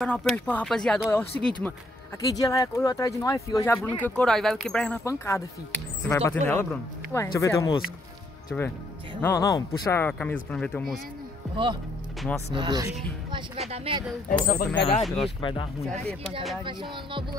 Canal principal, rapaziada, ó, é o seguinte, mano. Aquele dia ela correu atrás de nós, filho. Hoje a Bruna que corou e vai quebrar ela na pancada, filho. Você vai bater nela, Bruno? Ué, Deixa eu ver teu músculo. Deixa eu ver. Não, não, puxa a camisa pra ver teu músculo. Ó, Nossa, meu Deus. Eu acho que vai dar merda. essa eu também acho, eu pancadaria. acho que vai dar ruim. Pancadaria?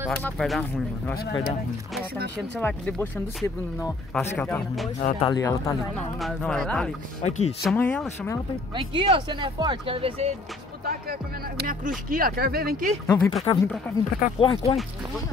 Eu acho que vai dar ruim, mano. Eu acho que vai dar ruim. Ela tá mexendo no celular, tá debochando você, Bruno. Não. Acho que ela tá ruim. Ela tá ali, ela tá ali. Não, não, Não, ela lá. tá ali. Aqui, chama ela, chama ela pra ir. Vem aqui, ó, você não é forte. Quero ver você disputar com a minha, minha cruz aqui, ó. Quero ver, vem aqui. Não, vem pra cá, vem pra cá, vem pra cá. Corre, corre.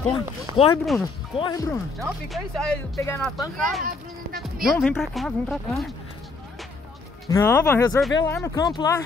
Corre, corre, Bruno. Corre, Bruno. Não, fica aí, só eu pegar na pancada. A Bruna não tá. Não, vem pra cá, vem pra cá. Não, vamos resolver lá no campo lá.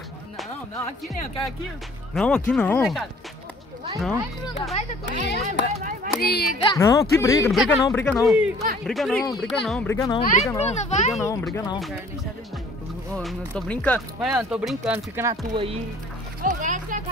Não, não, aqui mesmo, quero aqui. Não, aqui não. Vai, Não. vai, Bruna, vai, tá com medo. Vai, vai, vai. Briga. Não, que briga, não briga não, briga não. Briga não, briga não, briga não, briga não. Briga não, briga não. Quero nem saber, não. Não tô brincando. Não, tô brincando. Fica na tua aí.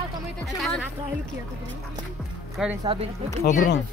Tua mãe tá te chamando. Atrás, Luquinha, tá saber. Ô, Bruno.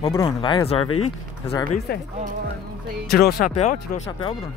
Ô, Bruno, vai, resolve aí. Resolve aí. Tirou o chapéu? Tirou o chapéu, Bruno?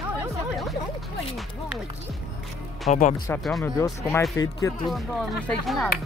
Não, eu não, eu não. Ó o Bob de chapéu, meu Deus, ficou mais feio do que tudo. não, não sei de nada.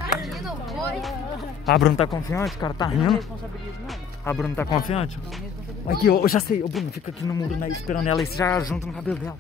A Bruno tá confiante, o cara tá rindo. A Bruno tá confiante? Aqui, eu já sei. Ô, Bruno, fica aqui no muro, né, esperando ela e você já junta no cabelo dela.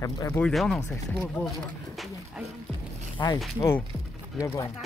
É, é boa ideia ou não, Sérgio? Boa, boa, boa. Ai, ô, e agora? Tá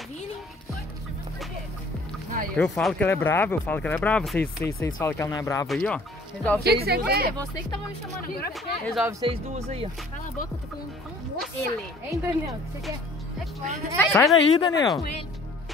Eu falo que ela é brava, eu falo que ela é brava. Vocês, vocês, vocês falam que ela não é brava aí, ó. Resolve vocês duas aí. Você que tava me chamando agora fala. Resolve vocês duas aí, ó. Cala a boca, eu tô falando com ele. Hein, Daniel? Você quer? É foda. Sai daí, Daniel.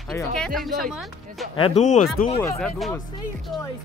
Aí, ó. Você quer? Tá me chamando? É duas, Na duas, porta, é duas.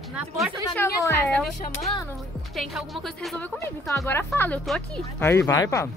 Na porta você da chamou minha casa ela. me chamando, tem que alguma coisa resolver comigo. Então agora fala, eu tô aqui. Aí, vai, Pablo.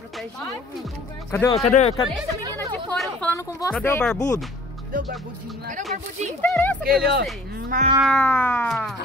Cadê, o- cadê, cadê, Deixa a menina de fora, eu tô falando com você. cadê o barbudo? Cadê o barbudinho lá? Cadê o barbudinho? interessa Aquele, ó. pra vocês. Ah!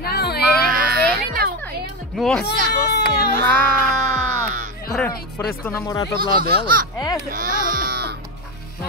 Não, ele, ele não. Ela que Nossa, Ah! pare- parece que teu namorado tá do lado dela. É, você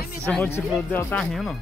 Nossa, chamou de tá rindo.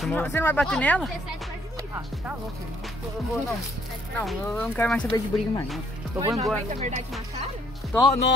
Chamou... você não vai bater nela? 17 faz isso. Ah, tá louco. Eu vou, não. Não, eu não quero mais saber de briga mais, não. Eu vou embora. a verdade na cara? Tô, no,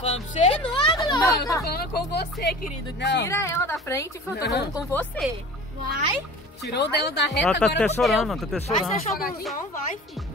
falando pra você? Não, eu tô falando com você, querido. Não. Tira ela da frente e eu tô falando com você. Vai. Tirou dela da reta, Ela tá agora até vou chorando, tá até filho. Vai, você chorando. achou? Vai, filho.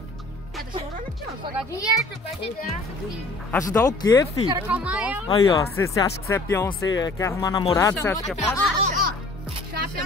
Ajudar o quê, filho? Quero acalmar ela. Aí, ó, você acha que você é peão, você quer arrumar namorado, você acha que é fácil? Ó, ó,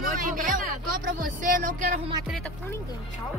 não é meu, igual pra você, não quero arrumar treta com ninguém. Tchau,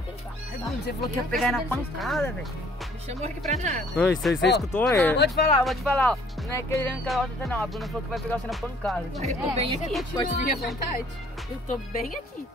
Ai, Bruno, Você falou que ia pegar na pancada, velho. Me chamou aqui pra nada. Oi, você, você escutou? É... Vou te falar, vou te falar, ó. Não é querendo que ela não. A Bruna falou que vai pegar você na pancada. Eu tô É, bem aqui, pode vir à vontade. Eu tô bem aqui.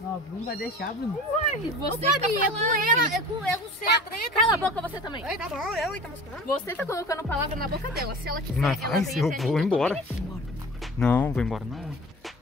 Não, a Bruna vai deixar, Bruno. Uai, Ô, você que tá Fabi, é falando. com ela, é com ela, você é treta. Cala a boca você também. Ei, tá bom, eu, hein, tá mostrando? Você tá colocando palavra na boca dela. Se ela quiser, Mas ela vai, se eu vou embora. Não, vou embora não.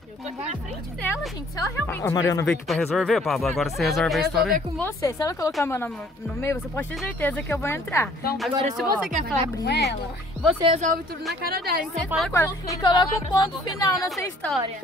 Eu tô aqui na frente dela, gente. Se ela realmente... A Mariana veio aqui pra resolver, Pablo. Agora você resolve a história. resolver com você. Se ela colocar meu nome no meio, você pode ter certeza que eu vou entrar. Agora, se você quer falar com ela, você resolve tudo na cara dela. Então Você fala tá com ela. E coloca o ponto final dela. nessa história.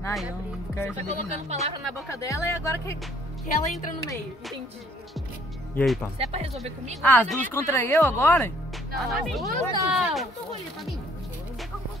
Não, eu não Você tá de colocando nada. palavra na boca dela e agora que, que ela entra no meio. Entendi. E aí, Pablo? Se é pra resolver comigo... Ah, as duas contra eu agora? Não, não, Duas não.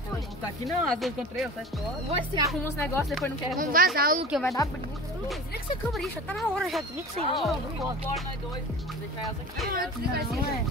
Não tá aqui não, as duas contra eu, sai fora. Você arruma os negócios depois não quer Vamos vazar, Luque, vai dar briga. Desliga essa câmera aí, já tá na hora já. Desliga essa aí. Vamos embora. Bora nós dois. Deixar elas aqui. Não, eu desligar esse aí.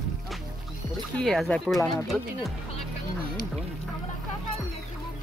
Por aqui, elas vai por lá na outra.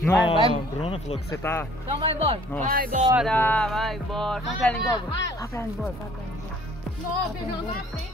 Não, vai. Bruna falou que você tá. Então vai embora. Nossa, vai embora, vai embora. Fala pra ela embora. Fala pra ela embora, fala pra ela embora. Não, beijão na frente.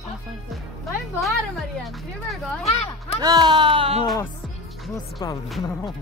Vai embora, Mariana. Cria vergonha. Ah! Nossa! Nossa, Pablo, não.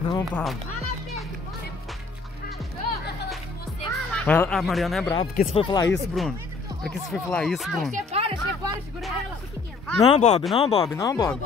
Não, Pablo. A a Mariana é brava. Por que você foi falar isso, Bruno? Por que você foi falar isso, Bruno? Separa, separa, segura ela. Não, Bob, não, Bob, não, Bob.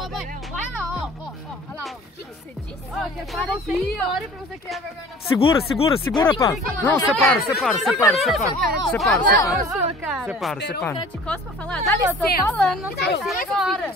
Ó, ó, ó, olha lá, ó. O que você disse? Ó, separa aqui, olha pra você criar vergonha na Segura, segura, segura, Pablo. Não, separa, separa, separa, separa. Separa, separa. Separa, Esperou separa. pra falar? Dá Eu tô licença. falando, não sei licença, agora.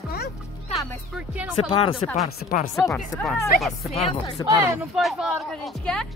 Tá, mas por que não Separa, separa, separa, separa, separa, separa, separa, separa, Ué, Bob. não pode falar o que a gente quer?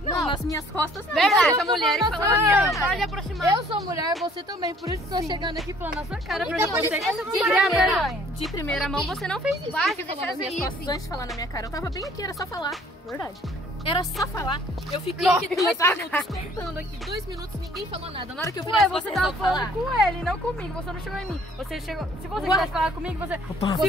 Não, nas minhas costas não. Verdade. Seja mulher e Não, fala não, minha não. Pode aproximar. Eu sou mulher, você também, por isso que tô chegando aqui falando na sua cara pra Então, você com licença, de vergonha. De primeira mão você não fez isso. Porque falou nas minhas costas antes de falar na minha cara. Eu tava bem aqui, era só falar. Verdade. Era só falar. Eu fiquei Não, aqui dois minutos contando aqui. Dois minutos, ninguém falou nada. Na hora que eu virei Ué, as você tava falando falar. com ele, não comigo. Você não chegou em mim. Você chegou. Se você Ué. quisesse falar comigo, você. Opa, Se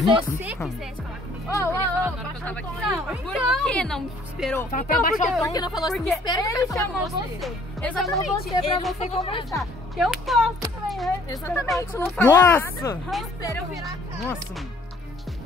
você quisesse falar comigo, ô, poderia falar ô, na hora que. Não, Por então. que não esperou? Então, Então, porque, porque, porque não falou assim, porque ele chamou você. você. Ele chamou Exatamente, você pra ele não você conversar. Eu posso também, né? Exatamente, não falou Nossa! Espera eu virar a cara. Nossa, mano.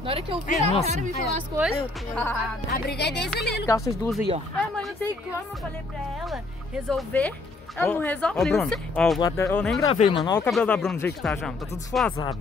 Na hora que eu virar a Nossa. cara me falar as coisas. Ah, A briga é desse ali. Aquelas vocês duas aí, ó. Ah, mas não tem como. Eu falei pra ela resolver. Ela não resolve Ó, nem Bruno, ó, eu nem gravei, mano. Olha o cabelo da Bruna do jeito que tá já. Tá tudo desfasado.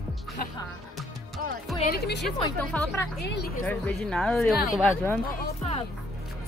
Foi ele que me chamou, então fala pra ele resolver. ver de nada, eu tô vazando. Ô, ô, Pablo,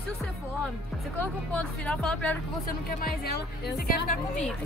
se você for homem, você coloca o ponto final, fala pra ela que você não quer mais ela e você quer ficar comigo.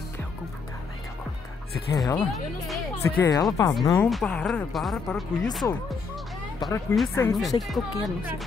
Você quer ela? Eu não sei Você quer ela, Pablo? Não, para, para, para com isso. Para com isso, hein? Não sei o que que eu quero, não sei.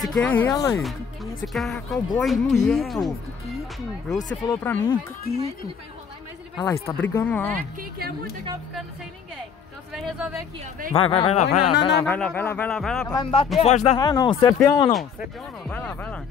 Você quer ela, hein? Você quer a cowboy mulher. Eu, você falou pra mim. Olha lá, você tá brigando lá. Quem quer muito acaba ficando sem ninguém. Então você vai resolver aqui, ó. Vem. Vai, vai, vai lá, Não, vai lá, não, vai lá, não, vai não, lá, não, vai lá, vai lá, vai lá. Vai me bater. Não pode dar raio, não. Você é peão ou não? Você é peão ou não? Vai lá, vai lá.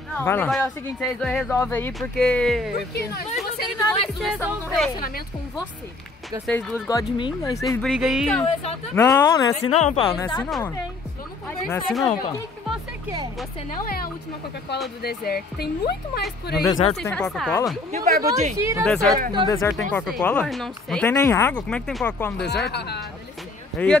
Não, Vai o lá. negócio é o seguinte, vocês dois resolvem aí porque... Porque nós duas, não tem nós nada que resolver. relacionamento com você. Porque vocês duas gostam de mim, aí vocês brigam aí. Então, exatamente. Não, não é assim não, Pablo. Não é assim não. Vamos conversar. Não é assim não, pá. O que, que você quer? Você não é a última Coca-Cola do deserto. Tem muito mais por No aí. deserto você tem Coca-Cola? E o Barbudinho? No deserto, no deserto tem Coca-Cola? Não sei. Não tem nem água. Como é que tem Coca-Cola no deserto? Ah, dá licença. E Ei, eu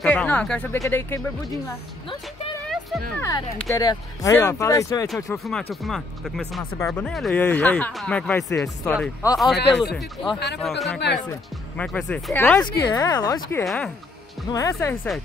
quero, não, eu quero saber cadê aquele barbudinho lá. Não te interessa, cara. Não interessa. Aí, ó, fala aí, tivesse- deixa eu, ver, deixa, eu- deixa eu filmar, deixa eu filmar. Tá começando a nascer barba nele. E aí, e aí? Como é que vai ser essa história aí? Ó, ó, os que pelos. Ó, cara Ó, como é jogar que vai barba. ser? Como é que vai ser? acha Lógico que é, lógico que é. Não é CR7?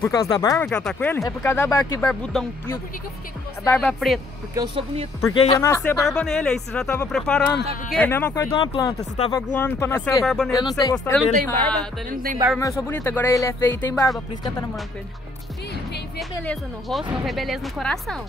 Por causa da barba que ela tá com ele? É por causa da barba, que barbudão, que por que, que eu fiquei com você? a barba preta, porque eu sou bonito. Porque ia nascer barba nele, aí você já tava preparando. por quê? É a mesma coisa de uma planta, você tava aguando pra nascer a Porque barba nele eu não pra você tenho, gostar eu não dele. tenho barba, Ah, ele não tem barba, mas eu sou bonito. Agora ele é feio e tem barba, por isso que ela tá namorando com ele. Filho, quem vê beleza no rosto não vê beleza no coração.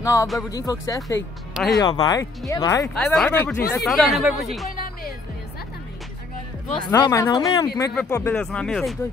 Não, o barbudinho falou que você é feio. Aí, ó, vai. Vai, Vai, vai, Barbudinho. Barbudinho, você Vai tá vendo? né, Barbudinho? Você Não, tá mas não falando mesmo. Como é que vai pôr beleza na mesa? Dois.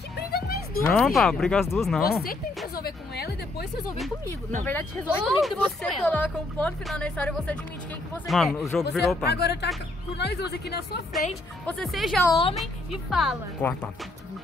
Que briga mais duas, Não, filho. pá, briga as duas não. Você que tem que resolver com ela e depois resolver comigo. Na Não. verdade, resolve Ou comigo e depois você com ela. coloca um ponto final na história e você admite quem que você Mano, quer. o jogo você virou pá. Agora tá com nós duas aqui na sua frente. Você seja homem e fala. Corre, pá.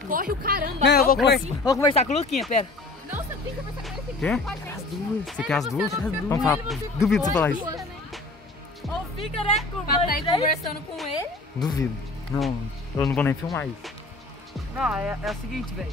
Corre o caramba. Não, eu vou corre. conversar, vou conversar com o Luquinha, pera. Não, você tem que conversar com ele. Quê? Com a gente. Você quer as duas? não quer Vamos falar. Duvido você falar isso. Ou fica, né? Com Pra tá aí dois jeitos. conversando com ele. Duvido. Não, eu não vou nem filmar isso. Não, é, é o seguinte, velho.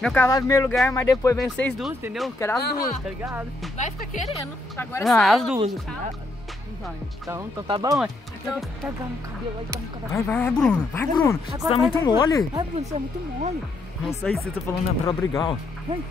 Meu cavalo em primeiro lugar, mas depois vem vocês duas, entendeu? Quero as Aham. duas, tá ligado? Vai ficar querendo. Agora Não, sai, as duas. Não, Então, então tá bom. Então, pega no cabelo aí, pega no cabelo. Vai, vai, Bruna. Vai, Bruna. Você Agora tá vai, muito vai, mole. Vai, Bruno, você é muito mole. Não sei se você tá falando é pra brigar, ó. Toma,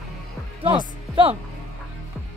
Nossa. toma.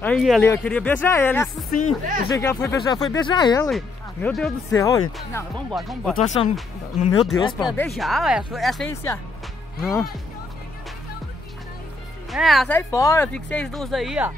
Aí, ali, eu queria beijar ela, isso sim. Eu cheguei, ela foi beijar, foi beijar ela. aí. Meu Deus do céu, olha. Não, vambora, Eu vambora. tô achando. Meu Deus, é pá. beijar, ué. Essa é isso, ó. Não. É, sai fora, fica vocês duas aí, ó.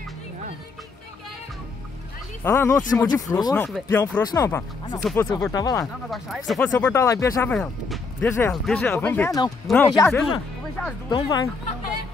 Olha lá, não, se chamou de frouxo, não. Peão frouxo não, pá. não. Se eu fosse, eu voltava lá. Não. Se eu fosse, eu voltava lá e beijava ela. Beija ela, beija ela, vamos beijar, ver. não. Não, beijar beijar. Vou beijar as duas. Então vai.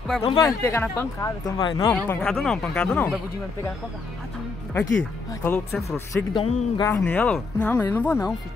O barbudinho Então vai. me pegar na pancada. Então vai. Não, pancada não, pancada O não. barbudinho vai me pegar na pancada. Ah, tá. Aqui, falou que você é frouxo. Chega e dá um garro nela. ó. Não, mas eu não vou não, filho.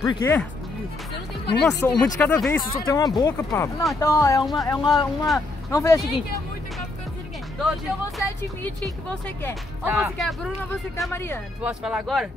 Por quê? Você não tem Uma, só, uma de cada vez, você só tem uma boca, Pablo. Não, então, ó, é uma, é uma, uma... Vamos fazer o seguinte. Então você admite quem que você quer. Ou Tá. você quer a Bruna ou você quer a Mariana. Posso falar agora?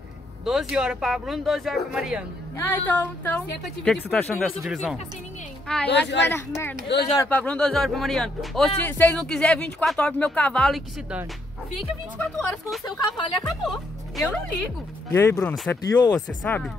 12 horas pra Bruno, 12 horas pra Mariana. Ah, então, então. Se é que que você tá achando dessa divisão? ficar sem ninguém. Ah, eu 12 acho que vai horas. dar merda. 12 horas pra Bruno, 12 horas pra Mariana. Ou se vocês não quiserem, 24 horas pro meu cavalo e que se dane. Fica 24 horas com o seu cavalo e acabou. Eu não ligo. E aí, Bruno, você é pioa, você sabe?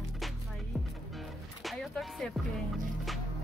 Aí, aí eu tô com você, porque.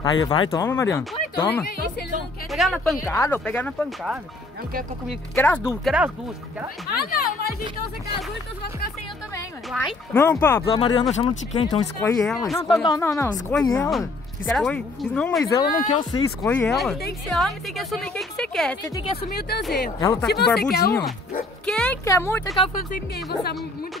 Aí vai, toma, Mariana. Então Toma. liga aí, se ele não quer... Pegar na pancada, ó, pegar na pancada. Eu não quero ficar comigo. Quero as duas, quero as duas. Quero as... Ah, não, mas então você casou, então você vai ficar sem eu também, ué. Vai. Não, Pablo, a Mariana já não te quer, então escolhe ela. Não, escolhe tá bom, não, não. Escolhe ela. As Escolhe. duas. Não, mas ela não quer você, escolhe ela. Mas tem que ser homem, tem que assumir quem que você quer. Você tem que assumir os teus erros. Ela tá Se com barbudinho. Quer uma, quem quer muito acaba falando sem ninguém. Você sabe muito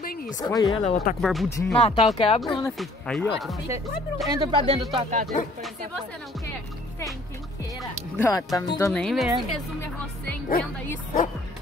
bem Escolhe ela, ela tá com barbudinho. Não, tá, eu quero a Bruna, filho. Aí, ó. Você entra pra dentro da tua casa. Se você não quer, tem quem queira. casa. Não, tá, não tô nem Não se vendo. resume a você, entenda isso.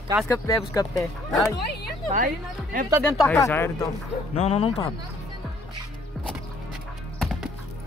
Casca pé, busca pé. Vai, Tô indo. vai. Entra pra dentro da tua Aí, já casa. era então. Não, não, não, Pablo.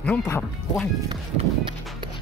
Não, Pablo. Corre.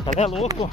Ela é louco.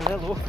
Ela é louco.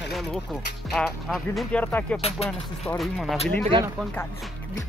Ela é louco. A, a vila inteira tá aqui acompanhando essa história aí, mano. A vila Não, inteira.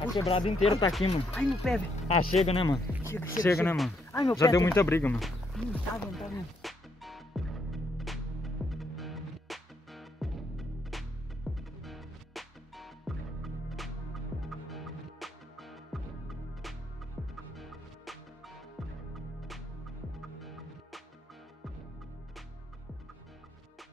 A quebrada inteira tá aqui, mano. Ai, meu pé, velho. Ah, chega, né, mano? Chega, chega, Chega, chega. né, mano? Ai, meu Já pé. deu tá- muita briga, mano. Hum, Tá vendo, tá vendo.